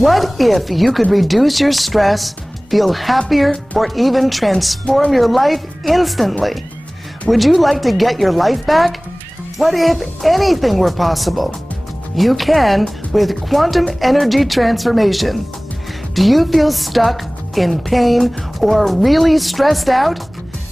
What if you could reduce your stress, feel happier, or even transform your life instantly? Would you like to get your life back? What if anything were possible? You can with quantum energy transformation. Do you feel stuck, in pain, or really stressed out?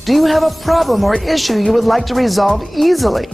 Do you have a problem or issue you would like to resolve easily?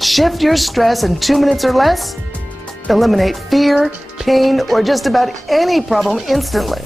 Shift your stress in two minutes or less? Eliminate fear, pain, or just about any problem instantly.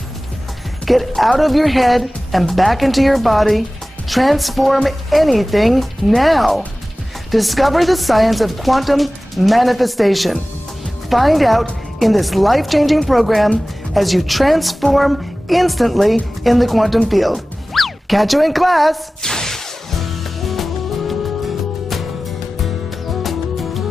Get out of your head and back into your body. Transform anything now. Discover the science of quantum manifestation. Find out in this life changing program as you transform instantly in the quantum field. Catch you in class!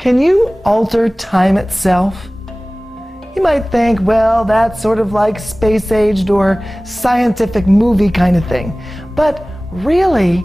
Can you alter time itself? You might think, well, that's sort of like space aged or scientific movie kind of thing. But really,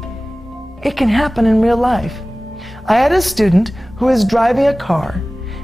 it can happen in real life. I had a student who was driving a car,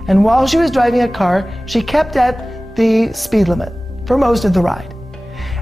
and while she was driving a car, she kept at the speed limit for most of the ride.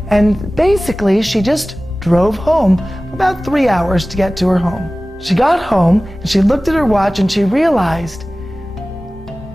And basically, she just drove home about three hours to get to her home. She got home and she looked at her watch and she realized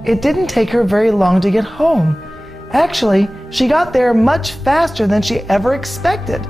it didn't take her very long to get home. Actually, she got there much faster than she ever expected.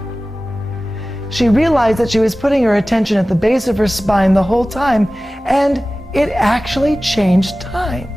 She realized that she was putting her attention at the base of her spine the whole time, and it actually changed time.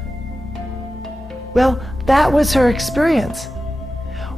Well, that was her experience.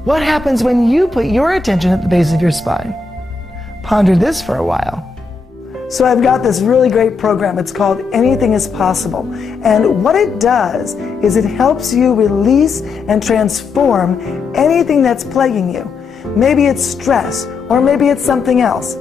What happens when you put your attention at the base of your spine? Ponder this for a while. So I've got this really great program. It's called Anything is Possible. And what it does is it helps you release and transform anything that's plaguing you. Maybe it's stress, or maybe it's something else.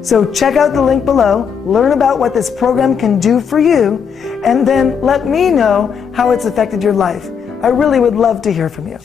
So check out the link below, learn about what this program can do for you, and then let me know how it's affected your life. I really would love to hear from you.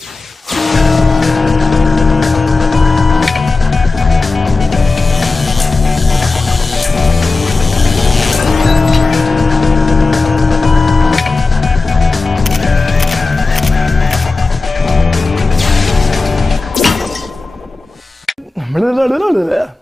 I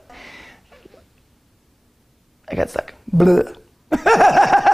got stuck.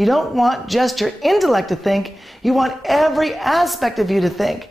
You don't want just your intellect to think, you want every aspect of you to think.